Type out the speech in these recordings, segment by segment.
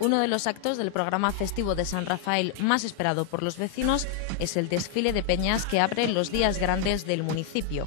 Uno de los actos del programa festivo de San Rafael más esperado por los vecinos es el desfile de peñas que abre los días grandes del municipio.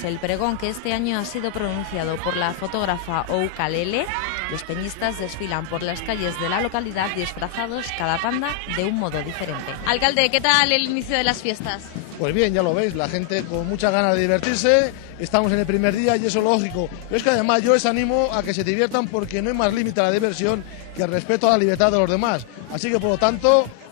Tras el pregón que este año ha sido pronunciado por la fotógrafa Oukalele, los peñistas desfilan por las calles de la localidad disfrazados cada panda de un modo diferente. Alcalde, ¿qué tal el inicio de las fiestas? Pues bien, ya lo veis, la gente con muchas ganas de divertirse, estamos en el primer día y eso es lógico. Pero es que además yo les animo a que se diviertan porque no hay más límite a la diversión que el respeto a la libertad de los demás. Así que por lo tanto,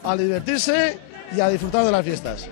a divertirse y a disfrutar de las fiestas.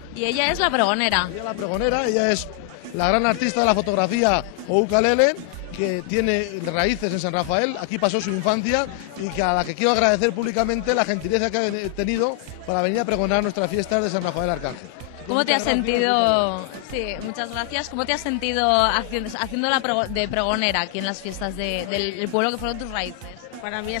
Y ella es la pregonera. Ella es la pregonera, ella es la gran artista de la fotografía Oukalele, que tiene raíces en San Rafael, aquí pasó su infancia y que a la que quiero agradecer públicamente la gentileza que ha tenido para venir a pregonar nuestras fiestas de San Rafael Arcángel. ¿Cómo te has sentido? Sí, muchas gracias. ¿Cómo te has sentido haciendo la de pregonera aquí en las fiestas del pueblo que fueron tus raíces? Para mí ha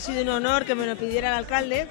sido un honor que me lo pidiera el alcalde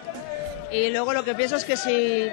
y luego lo que pienso es que si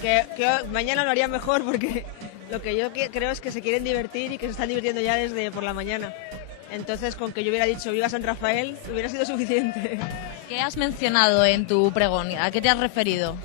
que mañana lo haría mejor porque lo que yo creo es que se quieren divertir y que se están divirtiendo ya desde por la mañana. Entonces, con que yo hubiera dicho viva San Rafael, hubiera sido suficiente. ¿Qué has mencionado en tu pregón? ¿A qué te has referido?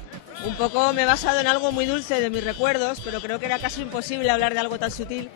Un poco me he basado en algo muy dulce de mis recuerdos, pero creo que era casi imposible hablar de algo tan sutil.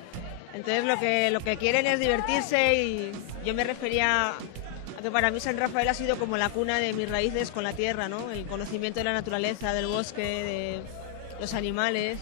Entonces, lo que, lo que quieren es divertirse y yo me refería a que para mí San Rafael ha sido como la cuna de mis raíces con la tierra, ¿no? El conocimiento de la naturaleza, del bosque, de los animales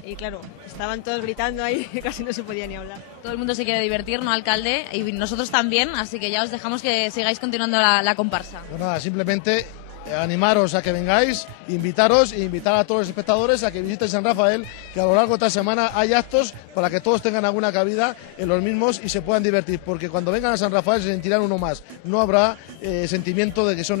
y claro, estaban todos gritando ahí, casi no se podía ni hablar. Todo el mundo se quiere divertir, ¿no, alcalde? Y nosotros también, así que ya os dejamos que sigáis continuando la, comparsa. Pues nada, simplemente eh, animaros a que vengáis, invitaros e invitar a todos los espectadores a que visiten San Rafael, que a lo largo de esta semana hay actos para que todos tengan alguna cabida en los mismos y se puedan divertir, porque cuando vengan a San Rafael se sentirán uno más, no habrá eh, sentimiento de que son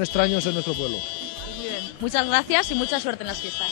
extraños en nuestro pueblo. Muy bien. Muchas gracias y mucha suerte en las fiestas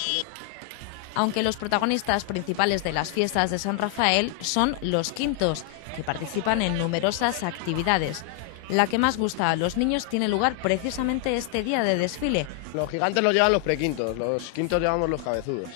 aunque los protagonistas principales de las fiestas de San Rafael son los quintos, que participan en numerosas actividades. La que más gusta a los niños tiene lugar precisamente este día de desfile. Los gigantes los llevan los prequintos, los quintos llevamos los cabezudos.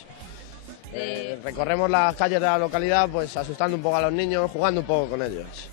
Eh, recorremos las calles de la localidad pues asustando un poco a los niños, jugando un poco con ellos.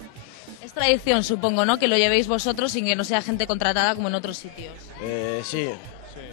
Es tradición, supongo, ¿no? Que lo llevéis vosotros sin que no sea gente contratada como en otros sitios. Eh, sí,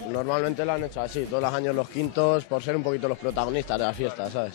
Normalmente lo han hecho así, todos los años los quintos, por ser un poquito los protagonistas de la fiesta, ¿sabes?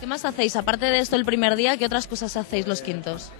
¿Qué más hacéis? Aparte de esto el primer día, ¿qué otras cosas hacéis los quintos?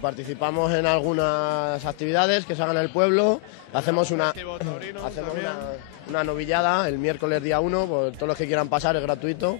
Participamos en algunas actividades que se hagan en el pueblo, hacemos una, hacemos una, novillada el miércoles día 1, por todos los que quieran pasar es gratuito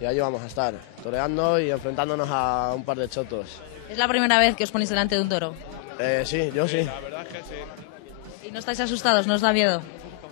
y allí vamos a estar, toreando y enfrentándonos a un par de chotos. ¿Es la primera vez que os ponéis delante de un toro? Eh, sí, yo sí. La verdad es que sí. ¿Y no estáis asustados? ¿No os da miedo?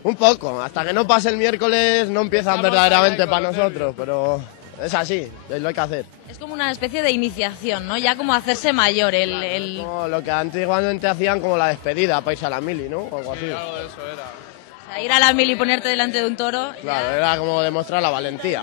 Un poco, hasta que no pase el miércoles no empiezan verdaderamente para nosotros, pero es así, lo hay que hacer. Es como una especie de iniciación, ¿no? Ya como hacerse mayor el... Como lo que antiguamente hacían como la despedida para irse a la mili, ¿no? O algo así. algo de eso era. O sea, ir a la mili y ponerte delante de un toro... Claro, era como demostrar la valentía.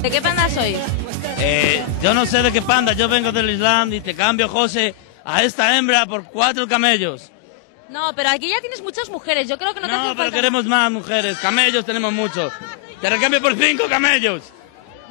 ¿De qué panda sois? Eh, yo no sé de qué panda, yo vengo del Islam y te cambio, José, a esta hembra por cuatro camellos. No, pero aquí ya tienes muchas mujeres, yo creo que no te No, pero queremos más mujeres, camellos tenemos muchos. Te recambio por cinco camellos.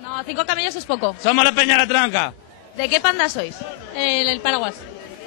No, cinco camellos es poco. Somos la Peña la Tranca. ¿De qué panda sois? El, el paraguas.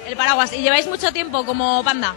El paraguas. ¿Y lleváis mucho tiempo como panda?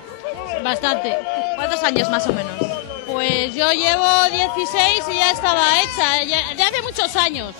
Bastante. ¿Cuántos años más o menos? Pues yo llevo 16 y ya estaba hecha, ya, hace muchos años.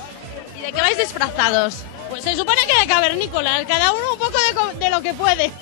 ¿Y de qué vais disfrazados? Pues se supone que de cavernícolas, cada uno un poco de, lo que puede.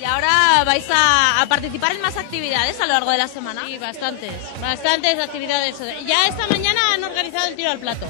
¿Y ahora vais a, participar en más actividades a lo largo de la semana? Sí, bastantes, bastantes actividades. Ya esta mañana han organizado el tiro al plato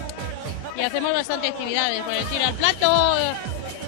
y hacemos bastantes actividades, pues el tiro al plato,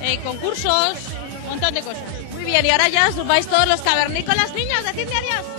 eh, concursos, un montón de cosas. Muy bien, y ahora ya vais todos los cavernícolas, niños, decidme adiós.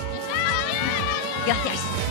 Gracias. Tengo